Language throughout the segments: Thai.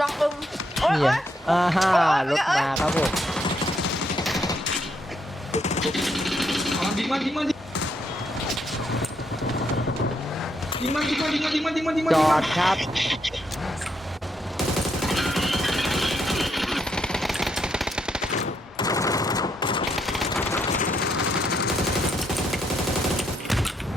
จองอึมโอ้ยเนี่ยโอ้ยอ่าฮ่าโอ้ยรถมาครับผมเอายิงมันยิงมันยิงมันยิงมันยิงมันยิงมันยิงมันยิงมันจอดครับ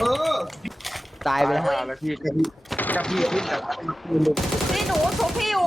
เออตายไปแล้ว แล้วพี่กับพี่กับพี่พี่กับนี่หนูชุบ พี่อยู่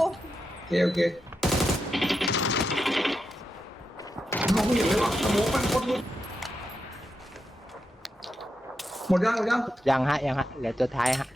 โอเคโอเคมองไม่เห็นเลยว่ะสมองมันโคตรมืดหมดยังหมดยังยังฮะยังฮะเหลือตัวท้ายฮะ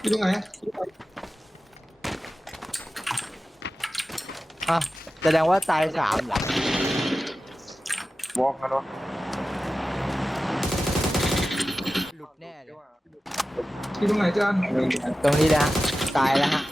อยู่ตรงไหนอะแสดงว่าตายสามเหรอวอล์กนะเนาะ หลุดแน่เลย อยู่ตรงไหนจานตรงนี้นะตายแล้วฮะ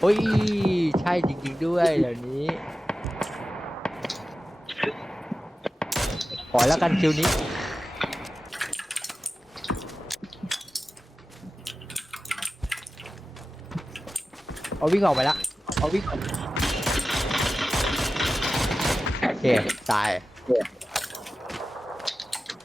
โอ้ยใช่จริงๆด้วยเดี๋ยวนี้ ขอแล้วกันคิวนี้เอาวิ่งออกไปแล้วเอาวิ่งออกโอเคตาย